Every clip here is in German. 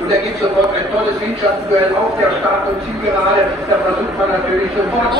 Und da gibt es sofort ein tolles Windschattenduell auf der Start- und Zielgerade. Da versucht man natürlich sofort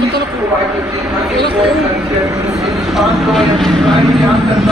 nicht so weit zu ziehen. Man geht vor, dann ist der jetzt bleiben die anderen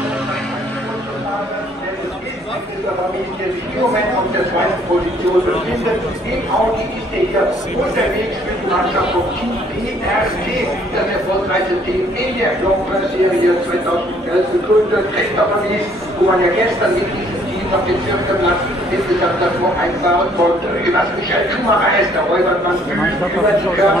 Moment der zweiten Position befindet. Im Audi ist er hier unterwegs für die Mannschaft vom Team BRT, das erfolgreichste Team in der Blockserie 2011 gegründet. Aber nicht, wo man ja gestern mit diesem Team auf dem Viertelplatz insgesamt das noch einfahren konnte. Was Michael Schumacher ist, der Räubermann über die Körper,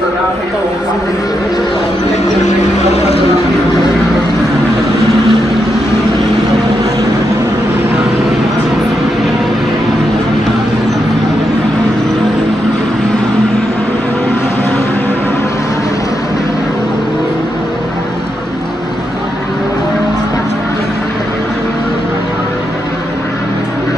danach ist der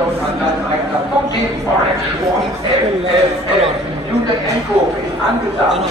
Anteilseigner vom Team Orange Schwarz FFF. Judenenko ist angesagt,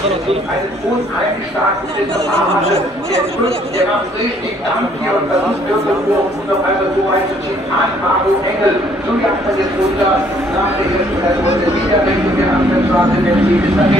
einen unheimlich starken Fahrer, der drückt, der macht richtig Dampf hier und versucht irgendwo noch einmal so reinzuziehen an Maro Engel. So jagt man jetzt runter nach der ersten Runde wieder Richtung der anderen Straße, der Ziel ist dann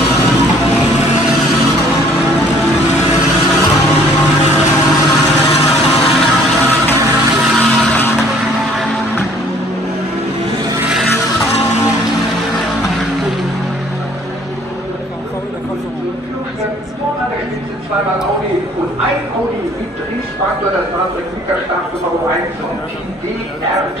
zweimal Audi und ein Audi mit Betriebsfaktor, das Fahrzeug mit der Startnummer 1 zum Team DRT.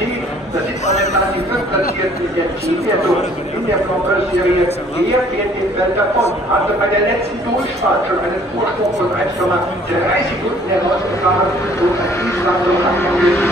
Das ist momentan die fünftplatzierte in der Teamwertung in der Converse-Serie. Der fährt den Feld davon. Hatte bei der letzten Durchfahrt schon einen Vorsprung von 1,3 Sekunden herausgefahren und ein Fließland noch 6 Sekunden.